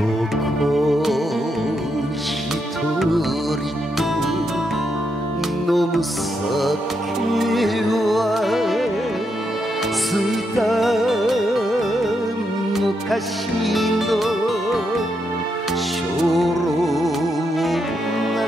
男一人と飲む酒はすいた昔の小浪流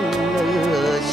し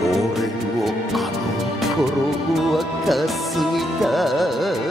俺をあの頃はかすみた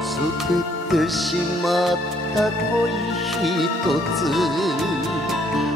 捨ててしまった恋ひとつ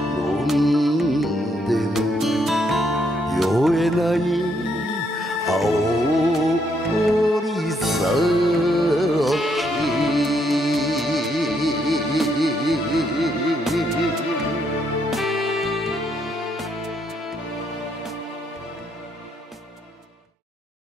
飲んでも酔えない青森さ